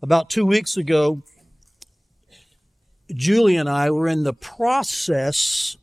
About two weeks ago, Julie and I were in the process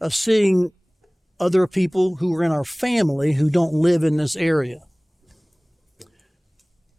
of seeing other people who are in our family who don't live in this area.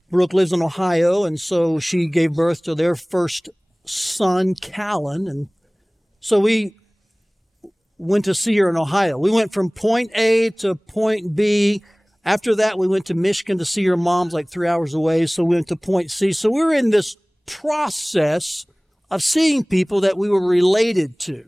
Brooke lives in Ohio, and so she gave birth to their first son, Callan, and so we went to see her in Ohio. We went from point A to point B after that, we went to Michigan to see her mom's like three hours away. So we went to Point C. So we were in this process of seeing people that we were related to.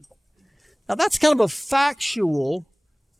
Now that's kind of a factual,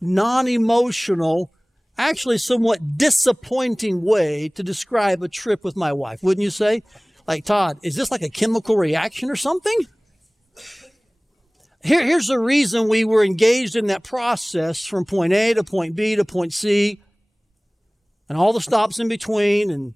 non-emotional, actually somewhat disappointing way to describe a trip with my wife, wouldn't you say? Like, Todd, is this like a chemical reaction or something? Here, here's the reason we were engaged in that process from point A to point B to point C and all the stops in between and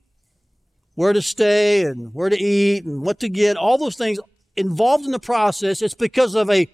where to stay and where to eat and what to get, all those things involved in the process, it's because of a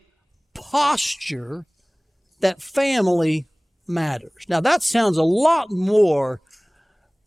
posture that family matters. Now that sounds a lot more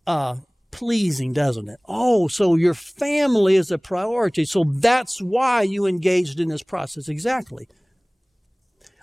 uh, pleasing, doesn't it? Oh, so your family is a priority. So that's why you engaged in this process. Exactly.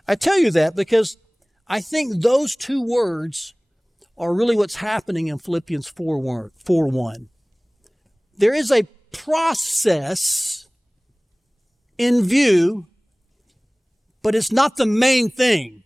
I tell you that because I think those two words are really what's happening in Philippians 4 1. 4 1. There is a process in view, but it's not the main thing.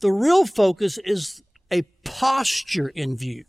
The real focus is a posture in view.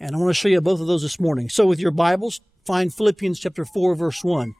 And I want to show you both of those this morning. So, with your Bibles, find Philippians chapter 4, verse 1.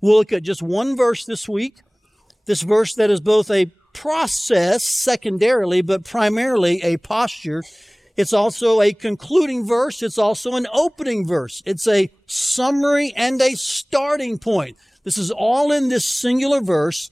We'll look at just one verse this week. This verse that is both a process secondarily, but primarily a posture. It's also a concluding verse. It's also an opening verse. It's a summary and a starting point. This is all in this singular verse.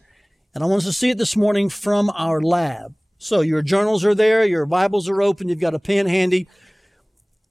And I want us to see it this morning from our lab. So your journals are there, your Bibles are open, you've got a pen handy.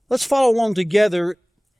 Let's follow along together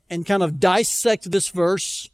and kind of dissect this verse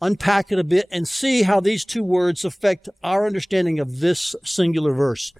unpack it a bit and see how these two words affect our understanding of this singular verse.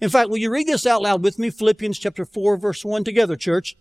In fact, will you read this out loud with me? Philippians chapter 4, verse 1 together, church.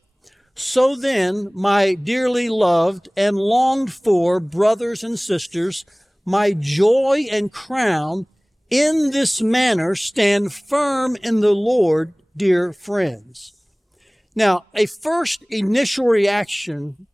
So then, my dearly loved and longed for brothers and sisters, my joy and crown, in this manner stand firm in the Lord, dear friends. Now, a first initial reaction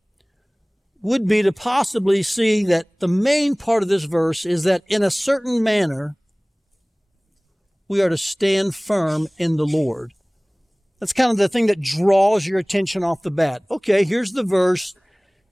would be to possibly see that the main part of this verse is that in a certain manner, we are to stand firm in the Lord. That's kind of the thing that draws your attention off the bat. Okay, here's the verse,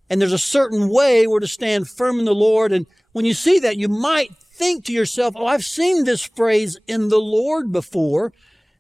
and there's a certain way we're to stand firm in the Lord. And when you see that, you might think to yourself, oh, I've seen this phrase in the Lord before.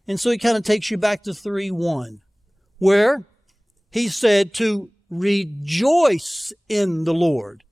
And so it kind of takes you back to 3 1, where he said to rejoice in the Lord.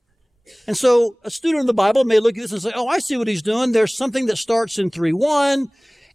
And so a student of the Bible may look at this and say, oh, I see what he's doing. There's something that starts in 3-1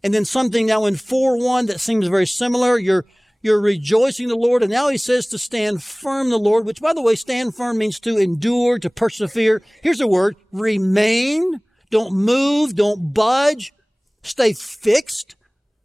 and then something now in 4-1 that seems very similar. You're, you're rejoicing the Lord. And now he says to stand firm the Lord, which by the way, stand firm means to endure, to persevere. Here's a word, remain. Don't move. Don't budge. Stay fixed.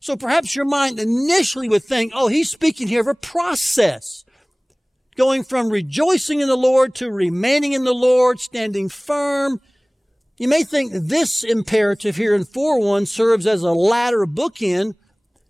So perhaps your mind initially would think, oh, he's speaking here of a process going from rejoicing in the Lord to remaining in the Lord, standing firm. You may think this imperative here in 4.1 serves as a latter bookend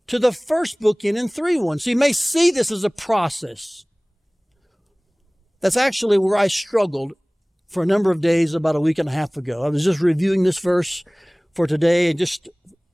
to the first bookend in 3.1. So you may see this as a process. That's actually where I struggled for a number of days about a week and a half ago. I was just reviewing this verse for today and just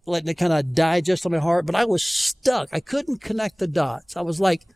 letting it kind of digest on my heart, but I was stuck. I couldn't connect the dots. I was like,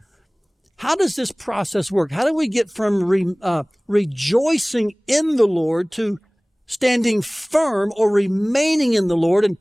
how does this process work? How do we get from re, uh, rejoicing in the Lord to standing firm or remaining in the Lord? And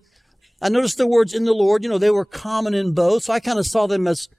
I noticed the words in the Lord, you know, they were common in both. So I kind of saw them as,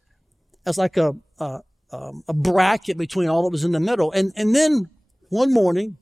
as like a, um, a bracket between all that was in the middle. And, and then one morning,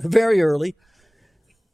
very early,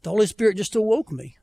the Holy Spirit just awoke me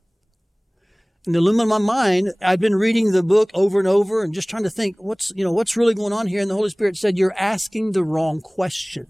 the loom of my mind, I'd been reading the book over and over and just trying to think what's, you know, what's really going on here. And the Holy Spirit said, you're asking the wrong question.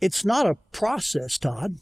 It's not a process, Todd.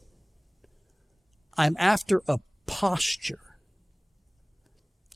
I'm after a posture.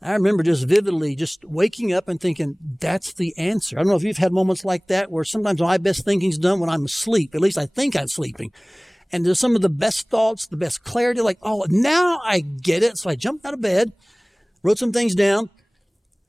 I remember just vividly just waking up and thinking, that's the answer. I don't know if you've had moments like that where sometimes my best thinking's done when I'm asleep. At least I think I'm sleeping. And there's some of the best thoughts, the best clarity, like, oh, now I get it. So I jumped out of bed, wrote some things down.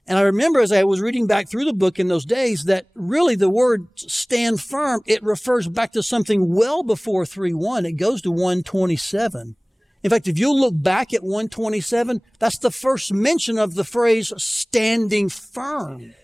And I remember as I was reading back through the book in those days that really the word stand firm, it refers back to something well before 3 1. It goes to 127. In fact, if you look back at 127, that's the first mention of the phrase standing firm.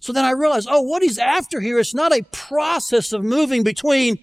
So then I realized, oh, what he's after here is not a process of moving between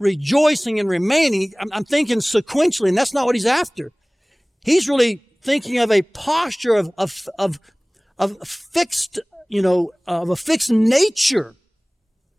rejoicing and remaining. I'm, I'm, thinking sequentially, and that's not what he's after. He's really thinking of a posture of, of, of, of fixed, you know, of a fixed nature.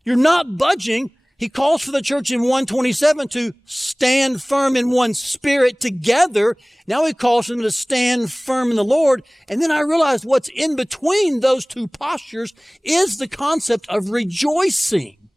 You're not budging. He calls for the church in 127 to stand firm in one spirit together. Now he calls them to stand firm in the Lord. And then I realized what's in between those two postures is the concept of rejoicing.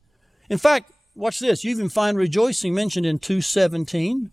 In fact, watch this. You even find rejoicing mentioned in 217.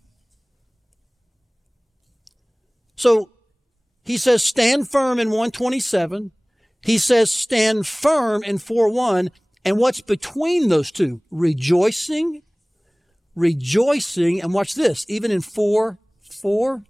So he says stand firm in 127. He says stand firm in 4-1 and what's between those two? Rejoicing, rejoicing, and watch this, even in 4 4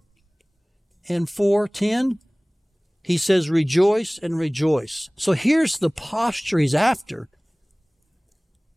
and 410, he says, rejoice and rejoice. So here's the posture he's after.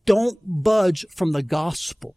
Don't budge from the gospel.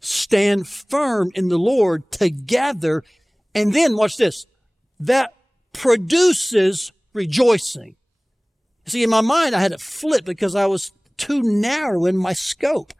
Stand firm in the Lord together. And then watch this. That produces rejoicing. See, in my mind, I had it flipped because I was too narrow in my scope.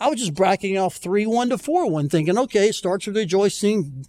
I was just bracketing off 3 1 to 4 1, thinking, okay, starts with rejoicing,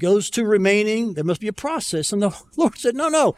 goes to remaining. There must be a process. And the Lord said, no, no.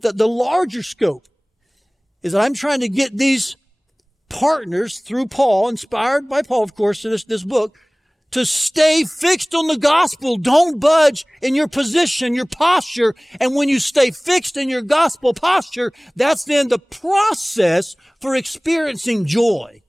The, the larger scope is that I'm trying to get these partners through Paul, inspired by Paul, of course, in this, this book, to stay fixed on the gospel. Don't budge in your position, your posture. And when you stay fixed in your gospel posture, that's then the process for experiencing joy.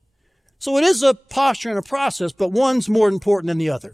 So it is a posture and a process, but one's more important than the other.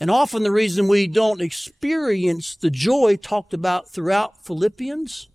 And often the reason we don't experience the joy talked about throughout Philippians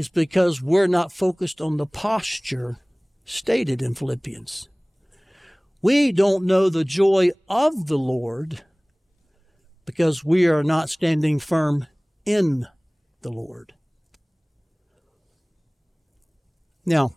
is because we're not focused on the posture stated in Philippians. We don't know the joy of the Lord because we are not standing firm in the Lord. Now,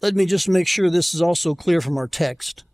let me just make sure this is also clear from our text.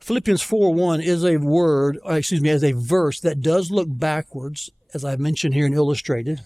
Philippians 4 1 is a word, uh, excuse me, as a verse that does look backwards, as I've mentioned here and illustrated.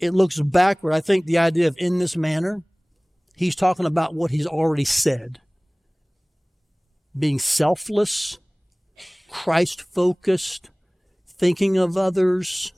It looks backward. I think the idea of in this manner He's talking about what he's already said being selfless, Christ focused, thinking of others,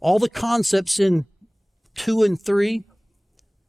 all the concepts in two and three.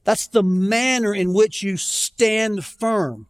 That's the manner in which you stand firm.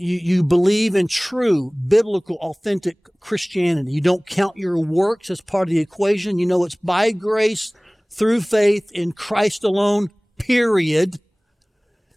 You, you believe in true, biblical, authentic Christianity. You don't count your works as part of the equation. You know it's by grace, through faith, in Christ alone, period.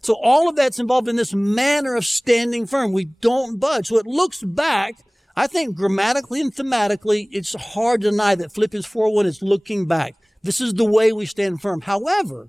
So all of that's involved in this manner of standing firm. We don't budge. So it looks back. I think grammatically and thematically, it's hard to deny that Philippians 4.1 is looking back. This is the way we stand firm. However,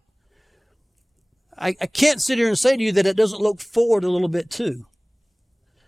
I, I can't sit here and say to you that it doesn't look forward a little bit too.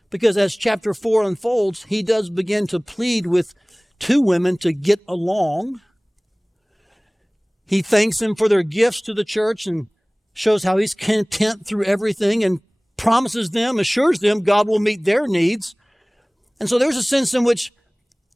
Because as chapter 4 unfolds, he does begin to plead with two women to get along. He thanks them for their gifts to the church and shows how he's content through everything and promises them, assures them God will meet their needs. And so there's a sense in which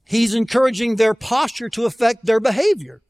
he's encouraging their posture to affect their behavior.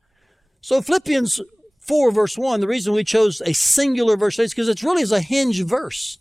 So Philippians 4 verse 1, the reason we chose a singular verse is because it really is a hinge verse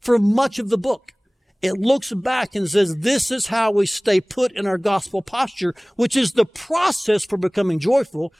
for much of the book. It looks back and says, this is how we stay put in our gospel posture, which is the process for becoming joyful.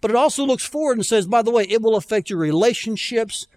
But it also looks forward and says, by the way, it will affect your relationships.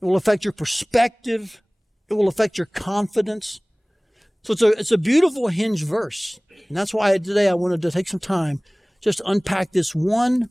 It will affect your perspective. It will affect your confidence. So it's a, it's a beautiful hinge verse. And that's why today I wanted to take some time just to unpack this one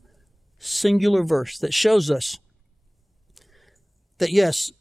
singular verse that shows us that yes,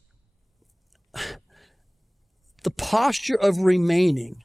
The posture of remaining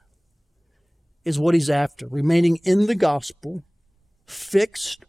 is what he's after. Remaining in the gospel, fixed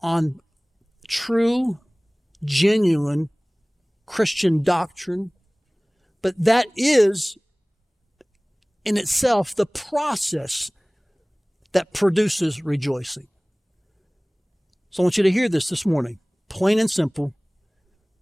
on true, genuine Christian doctrine. But that is in itself the process that produces rejoicing. So I want you to hear this this morning, plain and simple,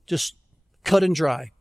just cut and dry.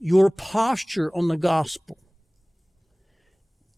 Your posture on the gospel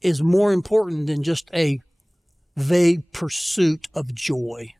is more important than just a vague pursuit of joy.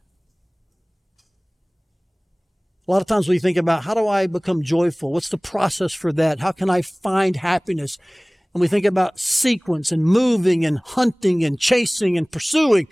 A lot of times we think about how do I become joyful? What's the process for that? How can I find happiness? And we think about sequence and moving and hunting and chasing and pursuing,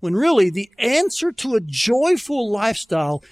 when really the answer to a joyful lifestyle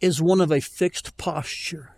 is one of a fixed posture.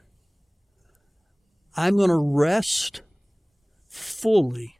I'm going to rest fully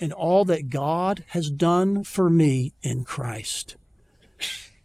in all that God has done for me in Christ.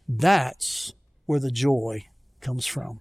That's where the joy comes from.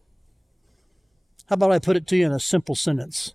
How about I put it to you in a simple sentence?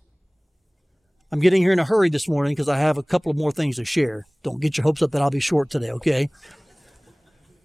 I'm getting here in a hurry this morning because I have a couple of more things to share. Don't get your hopes up that I'll be short today, okay?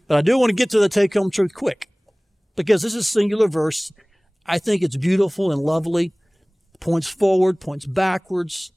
But I do want to get to the take home truth quick because this is singular verse. I think it's beautiful and lovely, points forward, points backwards.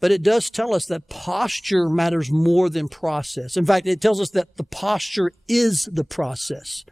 But it does tell us that posture matters more than process. In fact, it tells us that the posture is the process.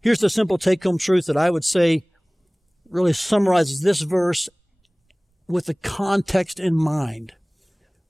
Here's the simple take home truth that I would say really summarizes this verse with the context in mind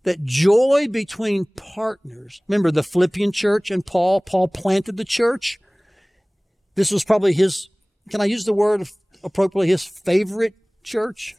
that joy between partners. Remember the Philippian church and Paul? Paul planted the church. This was probably his, can I use the word appropriately, his favorite church?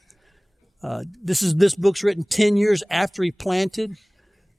Uh, this is this book's written 10 years after he planted.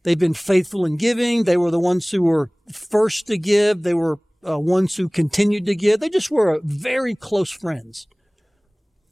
They've been faithful in giving. They were the ones who were first to give. They were uh, ones who continued to give. They just were very close friends.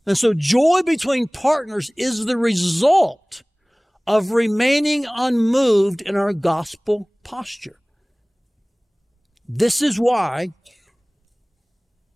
And so joy between partners is the result of remaining unmoved in our gospel posture. This is why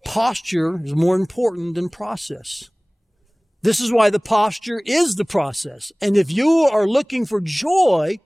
posture is more important than process. This is why the posture is the process. And if you are looking for joy,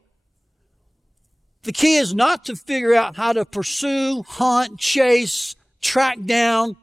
the key is not to figure out how to pursue, hunt, chase, track down.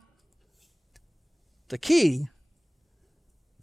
The key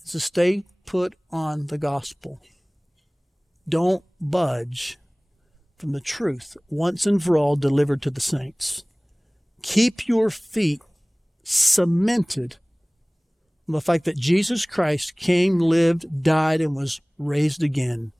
is to stay put on the gospel. Don't budge from the truth once and for all delivered to the saints. Keep your feet cemented the fact that Jesus Christ came, lived, died, and was raised again.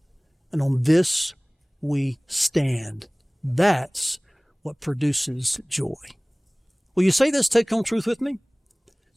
And on this we stand. That's what produces joy. Will you say this take home truth with me?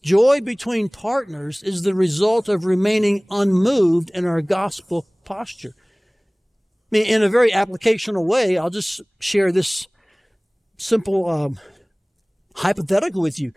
Joy between partners is the result of remaining unmoved in our gospel posture. I mean, in a very applicational way, I'll just share this simple um, hypothetical with you.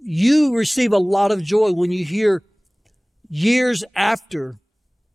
You receive a lot of joy when you hear years after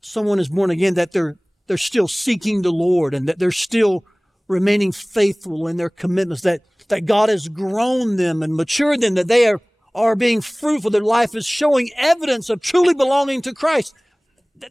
someone is born again that they're they're still seeking the Lord and that they're still remaining faithful in their commitments, that, that God has grown them and matured them, that they are are being fruitful. Their life is showing evidence of truly belonging to Christ.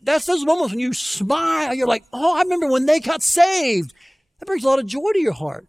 That's those moments when you smile. You're like, oh, I remember when they got saved. That brings a lot of joy to your heart.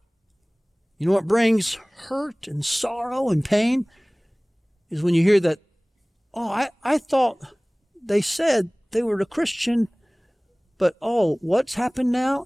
You know what brings hurt and sorrow and pain? Is when you hear that, oh, I, I thought they said they were a Christian, but oh, what's happened now?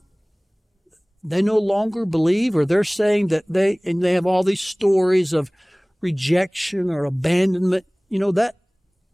They no longer believe, or they're saying that they, and they have all these stories of rejection or abandonment, you know, that,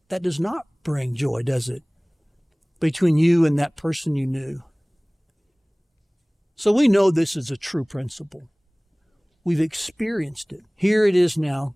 that does not bring joy, does it? Between you and that person you knew. So we know this is a true principle. We've experienced it. Here it is now,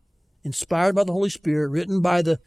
inspired by the Holy Spirit, written by the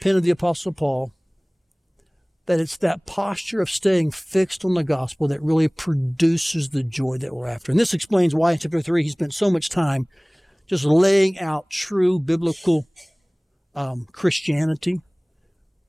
pen of the Apostle Paul, that it's that posture of staying fixed on the gospel that really produces the joy that we're after. And this explains why in chapter 3 he spent so much time just laying out true biblical um, Christianity,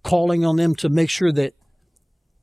calling on them to make sure that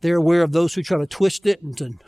they're aware of those who try to twist it and to,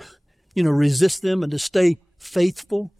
you know, resist them and to stay faithful.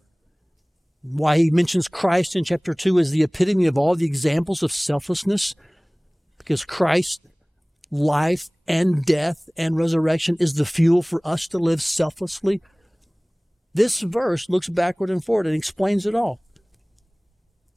Why he mentions Christ in chapter 2 as the epitome of all the examples of selflessness, because Christ life and death and resurrection is the fuel for us to live selflessly. This verse looks backward and forward and explains it all.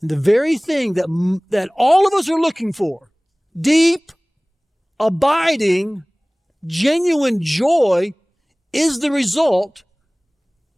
And the very thing that, that all of us are looking for, deep, abiding, genuine joy, is the result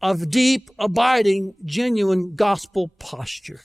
of deep, abiding, genuine gospel posture.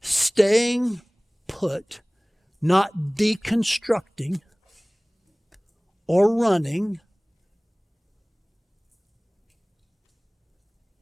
Staying put, not deconstructing or running,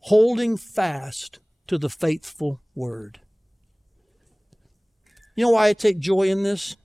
holding fast to the faithful word. You know why I take joy in this?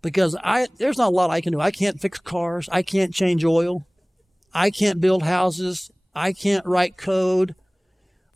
Because I there's not a lot I can do. I can't fix cars, I can't change oil, I can't build houses, I can't write code.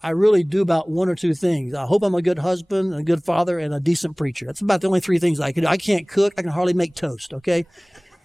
I really do about one or two things. I hope I'm a good husband, a good father, and a decent preacher. That's about the only three things I can do. I can't cook. I can hardly make toast. Okay.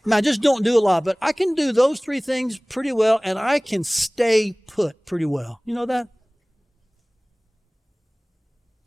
I, mean, I just don't do a lot, but I can do those three things pretty well, and I can stay put pretty well. You know that?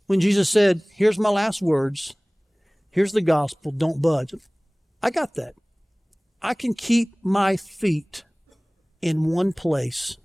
When Jesus said, Here's my last words, here's the gospel, don't budge. I got that. I can keep my feet in one place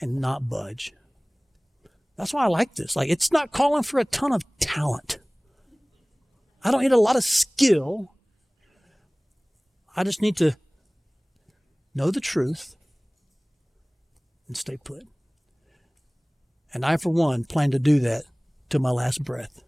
and not budge. That's why I like this. Like, it's not calling for a ton of talent. I don't need a lot of skill. I just need to know the truth and stay put. And I, for one, plan to do that to my last breath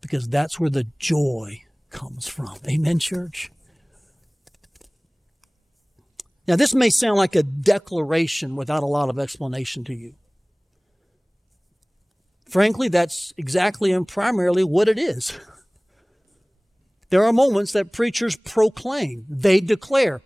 because that's where the joy comes from. Amen, church? Now, this may sound like a declaration without a lot of explanation to you. Frankly, that's exactly and primarily what it is. There are moments that preachers proclaim, they declare.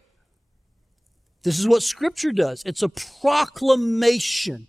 This is what Scripture does it's a proclamation.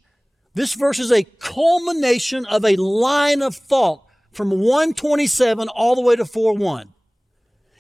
This verse is a culmination of a line of thought from 127 all the way to 4:1.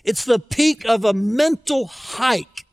It's the peak of a mental hike.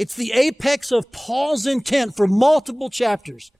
It's the apex of Paul's intent for multiple chapters.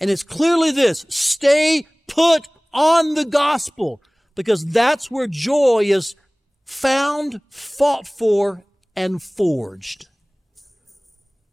And it's clearly this stay put on the gospel because that's where joy is found, fought for, and forged.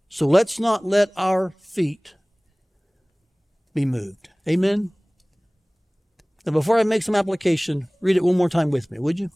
So let's not let our feet be moved. Amen? Now, before I make some application, read it one more time with me, would you?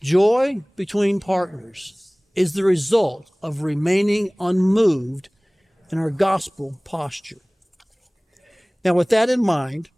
Joy between partners is the result of remaining unmoved in our gospel posture. Now, with that in mind,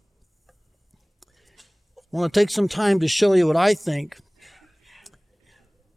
I want to take some time to show you what I think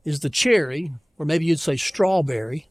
is the cherry, or maybe you'd say strawberry,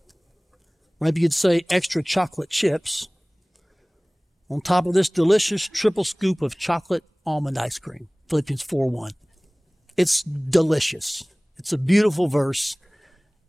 or maybe you'd say extra chocolate chips, on top of this delicious triple scoop of chocolate almond ice cream. Philippians 4 1. It's delicious. It's a beautiful verse.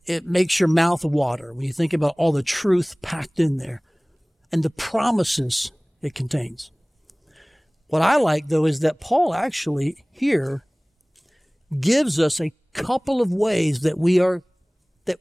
It makes your mouth water when you think about all the truth packed in there and the promises it contains. What I like, though, is that Paul actually here gives us a couple of ways that we are that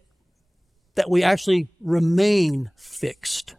that we actually remain fixed,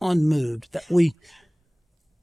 unmoved, that we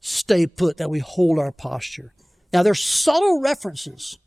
stay put, that we hold our posture. Now there's subtle references,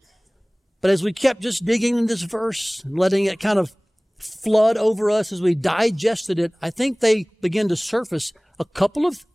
but as we kept just digging in this verse and letting it kind of flood over us as we digested it, I think they begin to surface a couple of,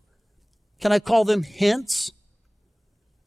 can I call them hints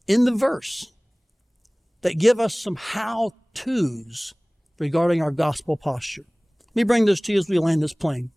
in the verse that give us some how to's regarding our gospel posture. Let me bring this to you as we land this plane.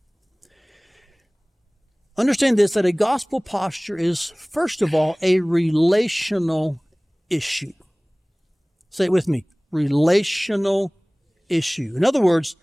Understand this that a gospel posture is, first of all, a relational issue. Say it with me relational issue. In other words,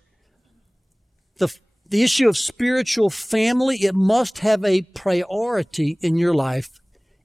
the, issue of spiritual family, it must have a priority in your life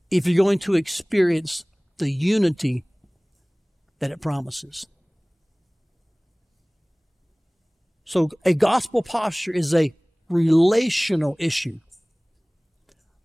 if you're going to experience the unity that it promises. So, a gospel posture is a relational issue.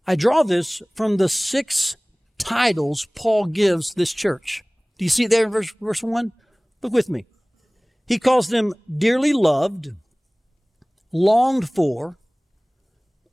I draw this from the six titles Paul gives this church. Do you see it there in verse, verse 1? Look with me. He calls them dearly loved, longed for,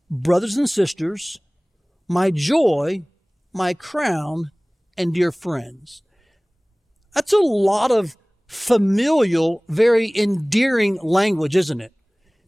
brothers and sisters, my joy, my crown, and dear friends. That's a lot of familial, very endearing language, isn't it?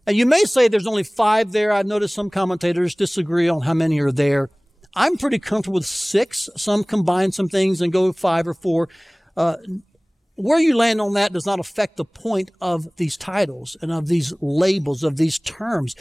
And you may say there's only five there. I noticed some commentators disagree on how many are there. I'm pretty comfortable with six. Some combine some things and go five or four. Uh, where you land on that does not affect the point of these titles and of these labels, of these terms.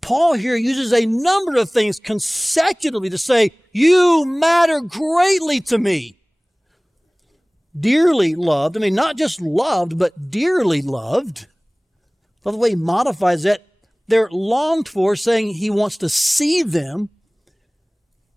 Paul here uses a number of things consecutively to say, You matter greatly to me. Dearly loved. I mean, not just loved, but dearly loved. By the way, he modifies that. They're longed for, saying he wants to see them.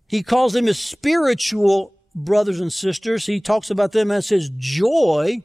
He calls them his spiritual brothers and sisters. He talks about them as his joy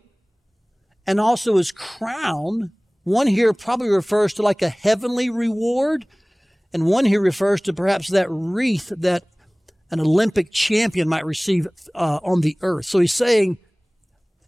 and also his crown. One here probably refers to like a heavenly reward, and one here refers to perhaps that wreath that an Olympic champion might receive uh, on the earth. So he's saying,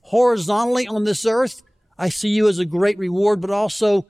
horizontally on this earth, I see you as a great reward, but also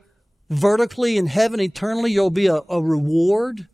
vertically in heaven, eternally, you'll be a, a reward.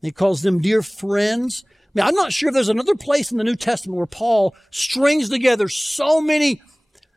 He calls them dear friends. I mean, I'm not sure if there's another place in the New Testament where Paul strings together so many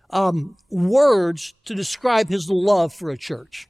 um, words to describe his love for a church.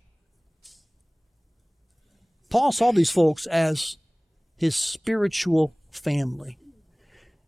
Paul saw these folks as his spiritual family.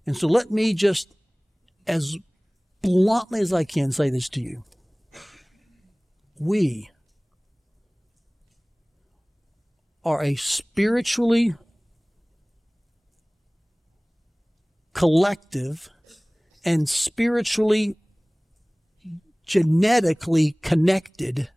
And so let me just, as bluntly as I can, say this to you. We are a spiritually collective and spiritually genetically connected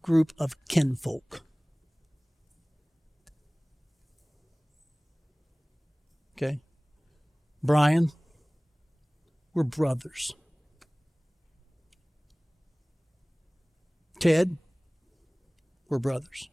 group of kinfolk. Okay? Brian, we're brothers. Ted, we're brothers.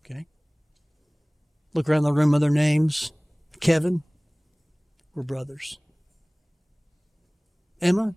Okay? Look around the room, other names. Kevin, we're brothers. Emma,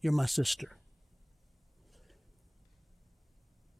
you're my sister.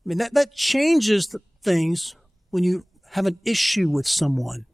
I mean, that, that changes things when you have an issue with someone.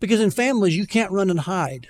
Because in families, you can't run and hide.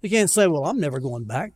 You can't say, well, I'm never going back.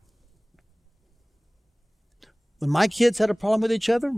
When my kids had a problem with each other,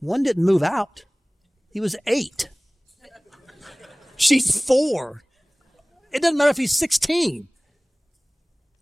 one didn't move out. He was eight. She's four. It doesn't matter if he's 16.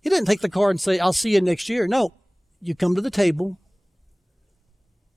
He didn't take the card and say, I'll see you next year. No, you come to the table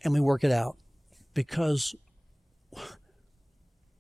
and we work it out because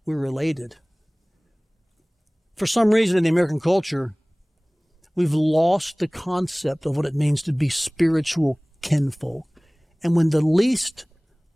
we're related. For some reason in the American culture, we've lost the concept of what it means to be spiritual kinfolk. And when the least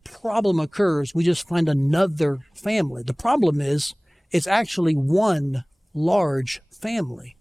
problem occurs, we just find another family. The problem is it's actually one large family.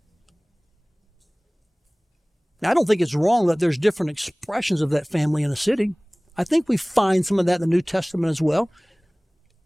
Now, I don't think it's wrong that there's different expressions of that family in a city. I think we find some of that in the New Testament as well.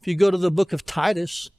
If you go to the book of Titus,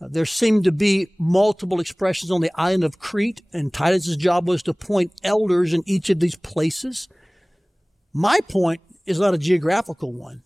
uh, there seem to be multiple expressions on the island of Crete, and Titus's job was to appoint elders in each of these places. My point is not a geographical one.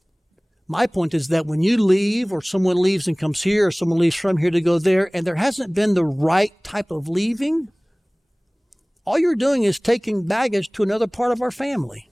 My point is that when you leave, or someone leaves and comes here, or someone leaves from here to go there, and there hasn't been the right type of leaving, all you're doing is taking baggage to another part of our family.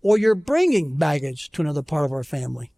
Or you're bringing baggage to another part of our family.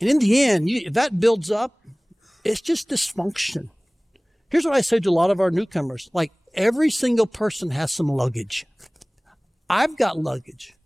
And in the end, you, if that builds up, it's just dysfunction. Here's what I say to a lot of our newcomers like, every single person has some luggage. I've got luggage.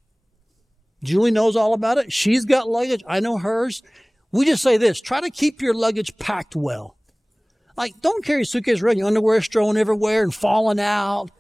Julie knows all about it. She's got luggage. I know hers. We just say this try to keep your luggage packed well. Like, don't carry a suitcase around your underwear strolling everywhere and falling out.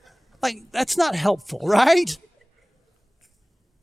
Like, that's not helpful, right?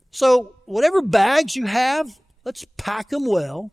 So, whatever bags you have, let's pack them well.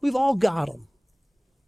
We've all got them.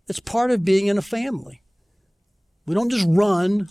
It's part of being in a family. We don't just run,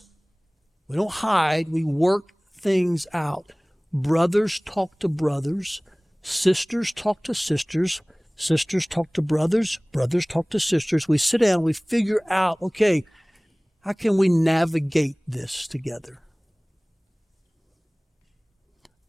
we don't hide, we work things out. Brothers talk to brothers. Sisters talk to sisters. Sisters talk to brothers. Brothers talk to sisters. We sit down, we figure out, okay, how can we navigate this together?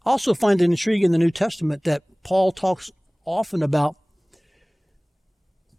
Also find it intriguing in the New Testament that Paul talks often about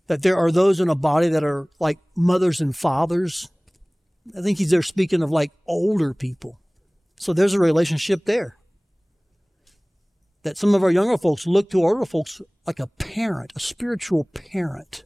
that there are those in a body that are like mothers and fathers. I think he's there speaking of like older people. So there's a relationship there. That some of our younger folks look to older folks like a parent, a spiritual parent.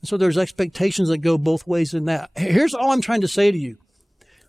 And so there's expectations that go both ways in that. Here's all I'm trying to say to you.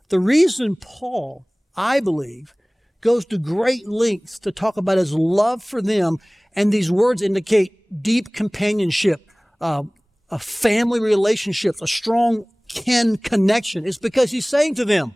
The reason Paul, I believe, goes to great lengths to talk about his love for them, and these words indicate deep companionship, uh, a family relationships, a strong kin connection. It's because he's saying to them,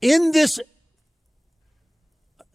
in this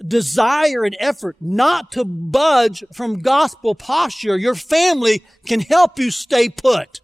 desire and effort not to budge from gospel posture, your family can help you stay put.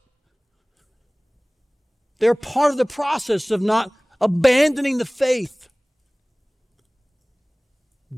They're part of the process of not abandoning the faith,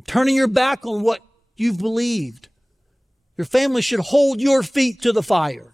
turning your back on what you've believed. Your family should hold your feet to the fire.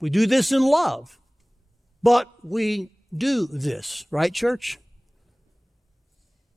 We do this in love, but we do this, right, church?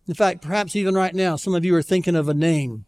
In fact, perhaps even right now, some of you are thinking of a name.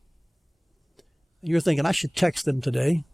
You're thinking, I should text them today.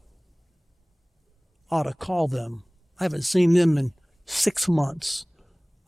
ought to call them. I haven't seen them in six months.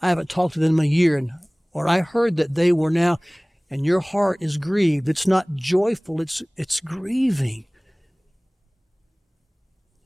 I haven't talked to them in a year. And, or I heard that they were now, and your heart is grieved. It's not joyful, it's, it's grieving.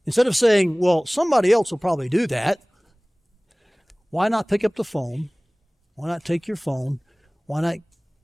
Instead of saying, well, somebody else will probably do that, why not pick up the phone? Why not take your phone? Why not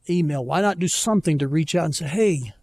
email? Why not do something to reach out and say, hey,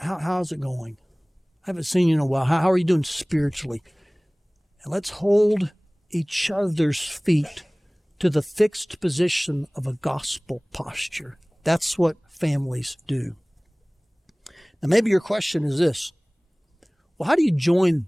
how, how's it going? I haven't seen you in a while. How, how are you doing spiritually? And let's hold each other's feet to the fixed position of a gospel posture. That's what families do. Now, maybe your question is this Well, how do you join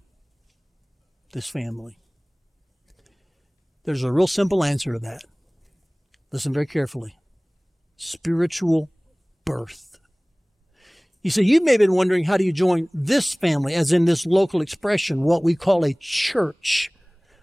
this family? There's a real simple answer to that. Listen very carefully spiritual birth. You see, you may have been wondering how do you join this family, as in this local expression, what we call a church,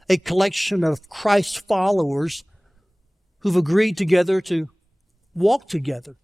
a collection of Christ followers who've agreed together to walk together.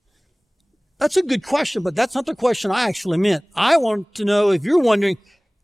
That's a good question, but that's not the question I actually meant. I want to know if you're wondering,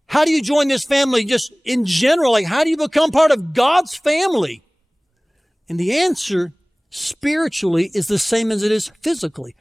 how do you join this family just in general? Like, how do you become part of God's family? And the answer spiritually is the same as it is physically.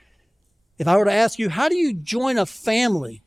If I were to ask you, how do you join a family?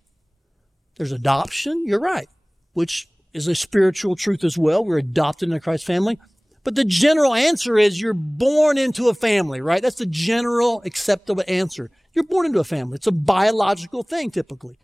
There's adoption, you're right, which is a spiritual truth as well. We're adopted into Christ's family. But the general answer is you're born into a family, right? That's the general acceptable answer. You're born into a family. It's a biological thing typically.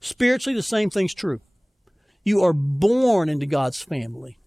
Spiritually, the same thing's true. You are born into God's family.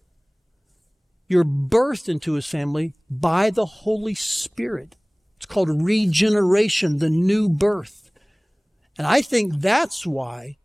You're birthed into his family by the Holy Spirit. It's called regeneration, the new birth. And I think that's why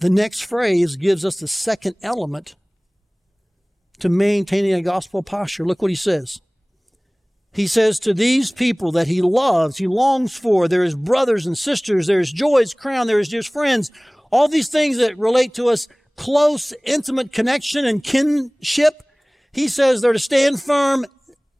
the next phrase gives us the second element to maintaining a gospel posture. Look what he says. He says to these people that he loves, he longs for, there is brothers and sisters, there is joy's crown, there is just friends, all these things that relate to us close, intimate connection and kinship. He says they're to stand firm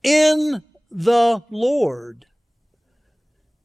in the Lord.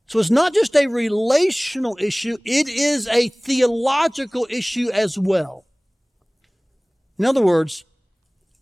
So it's not just a relational issue, it is a theological issue as well. In other words,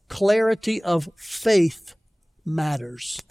clarity of faith matters.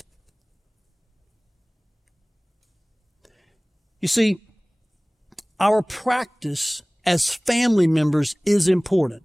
You see, our practice as family members is important.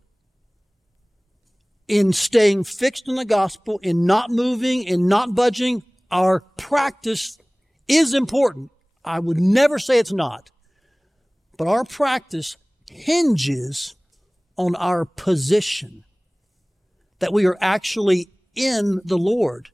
In staying fixed in the gospel, in not moving, in not budging, our practice is important. I would never say it's not. But our practice hinges on our position, that we are actually in the Lord.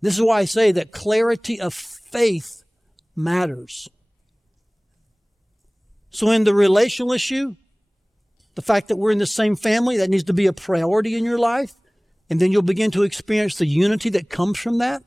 This is why I say that clarity of faith matters. So, in the relational issue, the fact that we're in the same family, that needs to be a priority in your life. And then you'll begin to experience the unity that comes from that.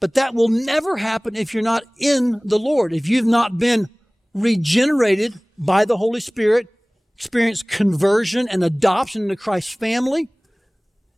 But that will never happen if you're not in the Lord. If you've not been regenerated by the Holy Spirit, experienced conversion and adoption into Christ's family.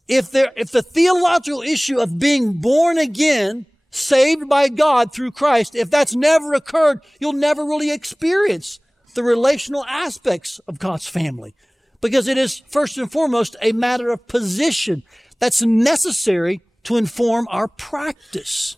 If there, if the theological issue of being born again saved by God through Christ, if that's never occurred, you'll never really experience the relational aspects of God's family. Because it is first and foremost a matter of position that's necessary to inform our practice.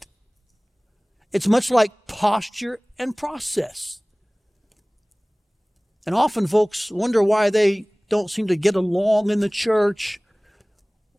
It's much like posture and process. And often folks wonder why they don't seem to get along in the church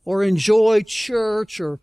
or enjoy church or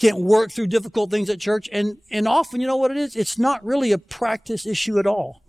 can't work through difficult things at church. And, and often, you know what it is? It's not really a practice issue at all.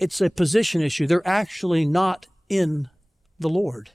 It's a position issue. They're actually not in the Lord.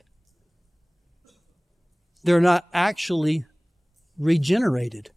They're not actually regenerated.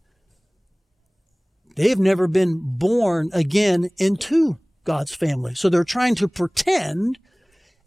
They've never been born again into God's family. So they're trying to pretend,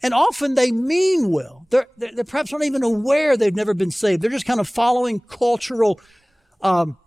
and often they mean well. They're, they're, perhaps not even aware they've never been saved. They're just kind of following cultural um,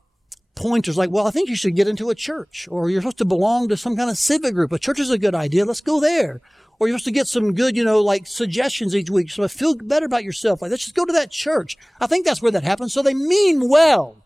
pointers like, well, I think you should get into a church, or you're supposed to belong to some kind of civic group. A church is a good idea. Let's go there. Or you're supposed to get some good, you know, like suggestions each week. So feel better about yourself. Like, let's just go to that church. I think that's where that happens. So they mean well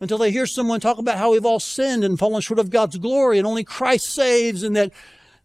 until they hear someone talk about how we've all sinned and fallen short of God's glory and only Christ saves and that,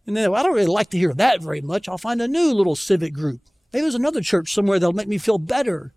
and then, well, I don't really like to hear that very much. I'll find a new little civic group. Maybe there's another church somewhere that'll make me feel better.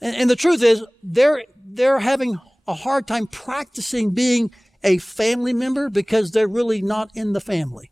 And, and the truth is, they're, they're having a hard time practicing being a family member because they're really not in the family.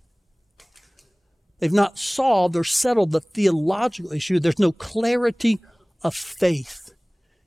They've not solved or settled the theological issue. There's no clarity of faith.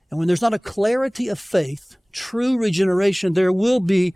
And when there's not a clarity of faith, true regeneration, there will be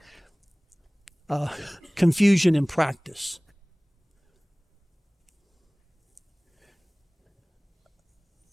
uh, confusion in practice.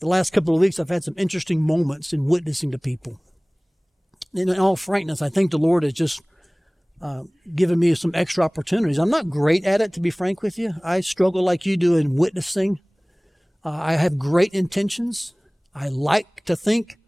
The last couple of weeks, I've had some interesting moments in witnessing to people. In all frankness, I think the Lord has just uh, given me some extra opportunities. I'm not great at it, to be frank with you. I struggle like you do in witnessing. Uh, I have great intentions. I like to think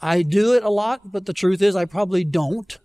I do it a lot, but the truth is I probably don't.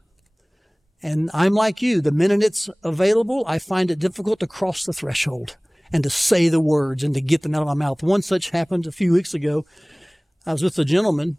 And I'm like you. The minute it's available, I find it difficult to cross the threshold and to say the words and to get them out of my mouth. One such happened a few weeks ago. I was with a gentleman,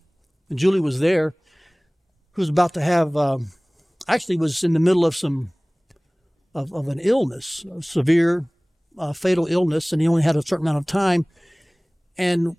and Julie was there, who was about to have, um, actually was in the middle of some, of, of an illness, a severe, uh, fatal illness, and he only had a certain amount of time. And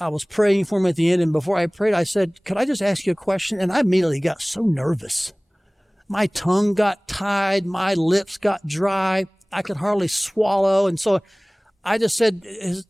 I was praying for him at the end, and before I prayed, I said, Could I just ask you a question? And I immediately got so nervous. My tongue got tied, my lips got dry, I could hardly swallow. And so I just said, Do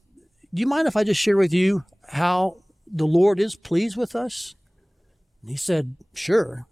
you mind if I just share with you how the Lord is pleased with us? And he said, Sure.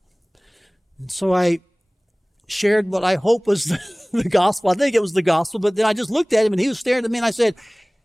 And so I shared what I hope was the, the gospel. I think it was the gospel, but then I just looked at him and he was staring at me and I said,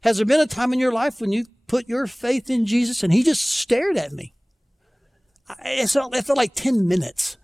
Has there been a time in your life when you put your faith in Jesus? And he just stared at me. It felt, it felt like 10 minutes.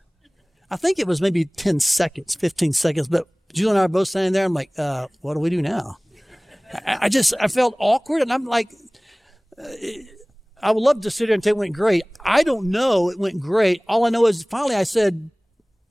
I think it was maybe 10 seconds, 15 seconds, but Julie and I are both standing there. I'm like, uh, what do we do now? I, I, just, I felt awkward and I'm like, uh, I would love to sit here and say it went great. I don't know it went great. All I know is finally I said,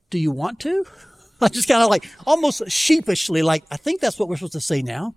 do you want to? I just kind of like almost sheepishly, like, I think that's what we're supposed to say now.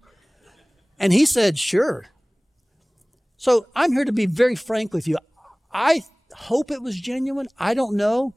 And he said, sure. So I'm here to be very frank with you. I hope it was genuine. I don't know.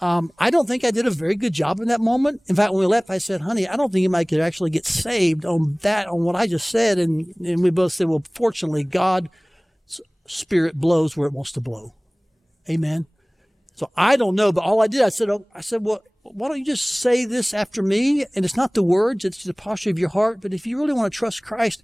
Um, I don't think I did a very good job in that moment. In fact, when we left, I said, honey, I don't think anybody could actually get saved on that, on what I just said. And, and we both said, well, fortunately, God's spirit blows where it wants to blow. Amen. So I don't know, but all I did, I said, oh, I said, well, why don't you just say this after me? And it's not the words, it's the posture of your heart. But if you really want to trust Christ,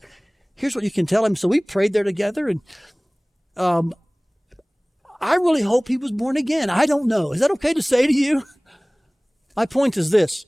here's what you can tell him. So we prayed there together, and um, I really hope he was born again. I don't know. Is that okay to say to you? My point is this.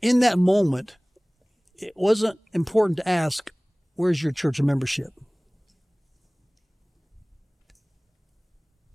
In that moment, it wasn't important to ask, Where's your church membership?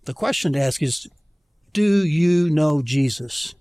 The question to ask is, Do you know Jesus?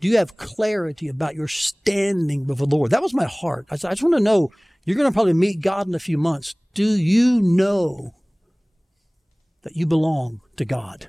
Do you have clarity about your standing before the Lord? That was my heart. I, just want to know, you're going to probably meet God in a few months. Do you know that you belong to God?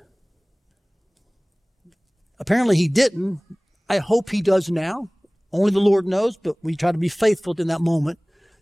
Apparently he didn't. I hope he does now. Only the Lord knows, but we try to be faithful in that moment.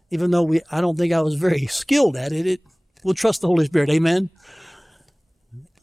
Even though we, I don't think I was very skilled at it. It We'll trust the Holy Spirit. Amen.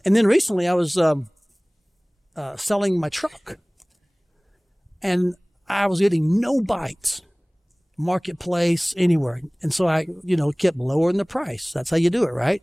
And then recently I was um, uh, selling my truck and I was getting no bites marketplace anywhere. And so I, you know, kept lowering the price. That's how you do it, right?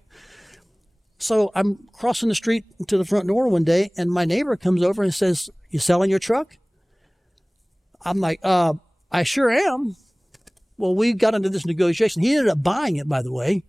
So I'm crossing the street to the front door one day and my neighbor comes over and says, You selling your truck? I'm like, uh, I sure am. Well, we got into this negotiation. He ended up buying it, by the way.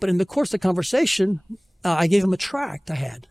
But in the course of the conversation, uh, I gave him a tract I had.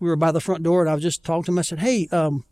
We were by the front door, and I was just talking to him. I said, "Hey, um,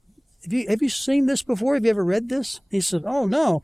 have you have you seen this before? Have you ever read this?" He said, "Oh no."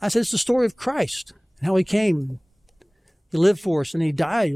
I said, "It's the story of Christ and how He came, He lived for us, and He died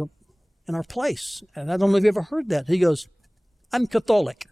in our place." And I don't know if you ever heard that. He goes, "I'm Catholic."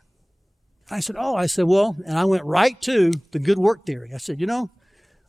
I said, "Oh," I said, "Well," and I went right to the good work theory. I said, "You know,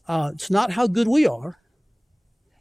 uh, it's not how good we are;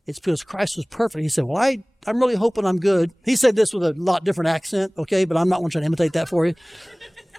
it's because Christ was perfect." He said, "Well, I I'm really hoping I'm good. He said this with a lot different accent, okay, but I'm not going to to imitate that for you.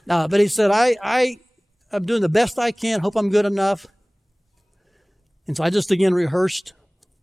Uh, but he said, I, I, I'm doing the best I can, hope I'm good enough. And so I just again rehearsed,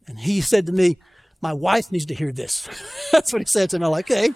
and he said to me, My wife needs to hear this. That's what he said to me. I'm like, okay.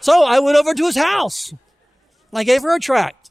So I went over to his house, and I gave her a tract.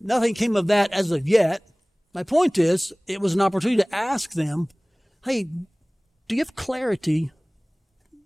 Nothing came of that as of yet. My point is, it was an opportunity to ask them, hey, do you have clarity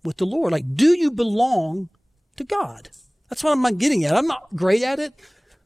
with the Lord. Like, do you belong to God? That's what I'm getting at. I'm not great at it.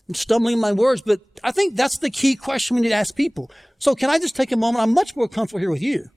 I'm stumbling my words, but I think that's the key question we need to ask people. So can I just take a moment? I'm much more comfortable here with you.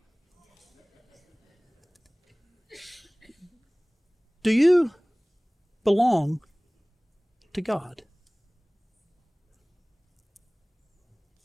Do you belong to God?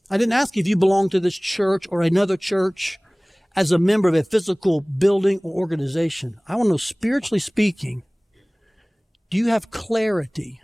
I didn't ask if you belong to this church or another church as a member of a physical building or organization. I want to know, spiritually speaking, do you have clarity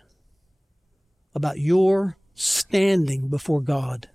about your standing before God?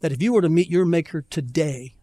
That if you were to meet your Maker today,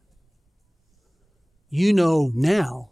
you know now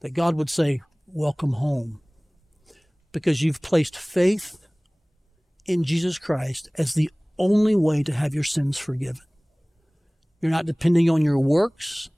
that God would say, Welcome home. Because you've placed faith in Jesus Christ as the only way to have your sins forgiven. You're not depending on your works,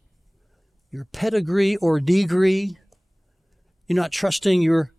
your pedigree or degree. You're not trusting your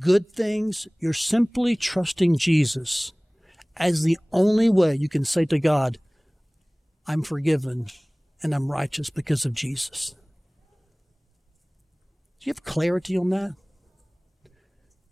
good things. You're simply trusting Jesus as the only way you can say to God, I'm forgiven and I'm righteous because of Jesus. Do you have clarity on that?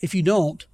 If you don't,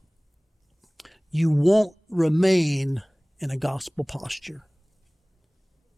you won't remain in a gospel posture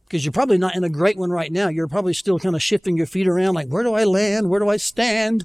because you're probably not in a great one right now. You're probably still kind of shifting your feet around, like, where do I land? Where do I stand?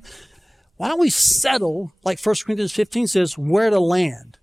Why don't we settle, like 1 Corinthians 15 says, where to land?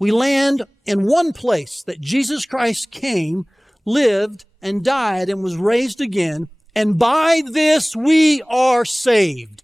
We land in one place that Jesus Christ came, lived, and died, and was raised again, and by this we are saved.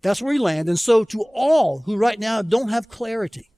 That's where we land. And so to all who right now don't have clarity,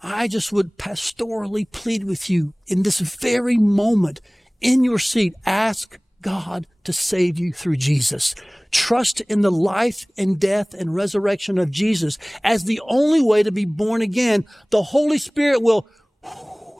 I just would pastorally plead with you in this very moment in your seat. Ask God to save you through Jesus. Trust in the life and death and resurrection of Jesus as the only way to be born again. The Holy Spirit will,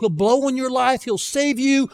will blow in your life. He'll save you.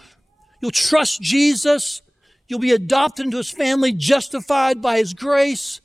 You'll trust Jesus. You'll be adopted into his family, justified by his grace.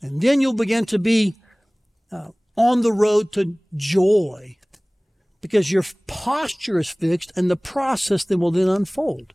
And then you'll begin to be uh, on the road to joy because your posture is fixed and the process then will then unfold.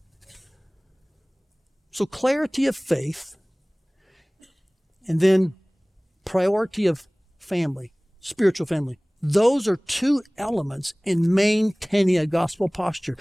So clarity of faith and then priority of family, spiritual family. Those are two elements in maintaining a gospel posture.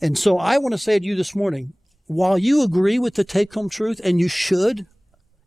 And so I want to say to you this morning, while you agree with the take home truth, and you should,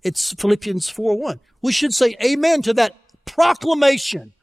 it's Philippians 4 1. We should say amen to that proclamation.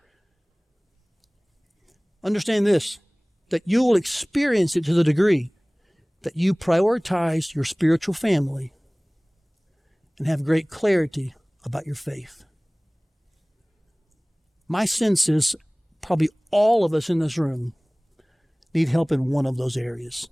Understand this that you will experience it to the degree that you prioritize your spiritual family and have great clarity about your faith. My sense is probably all of us in this room need help in one of those areas.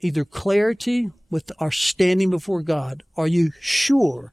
Either clarity with our standing before God. Are you sure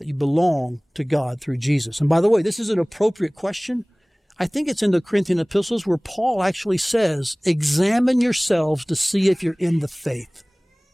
that you belong to God through Jesus. And by the way, this is an appropriate question. I think it's in the Corinthian epistles where Paul actually says, examine yourselves to see if you're in the faith.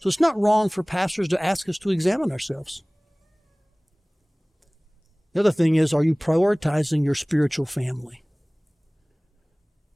So it's not wrong for pastors to ask us to examine ourselves. The other thing is, are you prioritizing your spiritual family?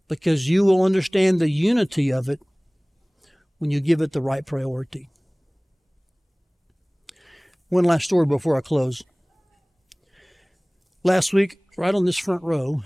Because you will understand the unity of it when you give it the right priority. One last story before I close. Last week, right on this front row,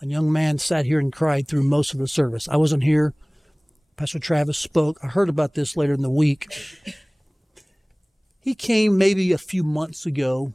a young man sat here and cried through most of the service. I wasn't here. Pastor Travis spoke. I heard about this later in the week. He came maybe a few months ago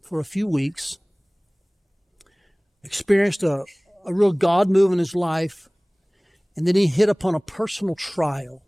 for a few weeks, experienced a, a real God move in his life, and then he hit upon a personal trial.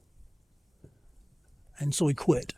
And so he quit.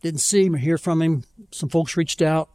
Didn't see him or hear from him. Some folks reached out.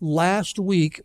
Last week,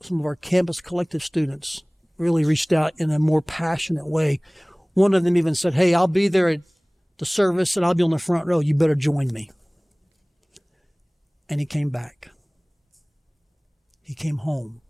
some of our campus collective students really reached out in a more passionate way. One of them even said, Hey, I'll be there at the service and I'll be on the front row. You better join me. And he came back. He came home.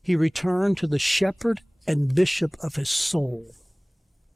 He returned to the shepherd and bishop of his soul.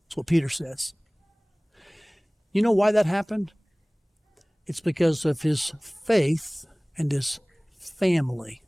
That's what Peter says. You know why that happened? It's because of his faith and his family.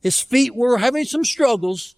His feet were having some struggles,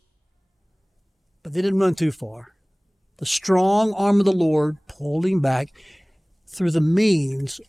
but they didn't run too far. The strong arm of the Lord pulled him back through the means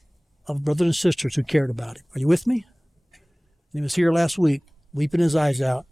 of brothers and sisters who cared about him. Are you with me? And he was here last week, weeping his eyes out.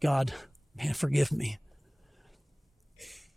God, man, forgive me.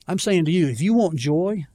I'm saying to you, if you want joy,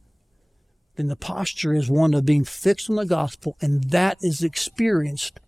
then the posture is one of being fixed on the gospel, and that is experienced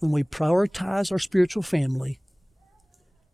when we prioritize our spiritual family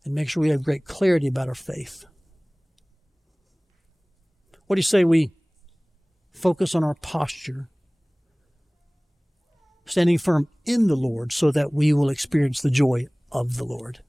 and make sure we have great clarity about our faith. What do you say we focus on our posture, standing firm in the Lord so that we will experience the joy of the Lord?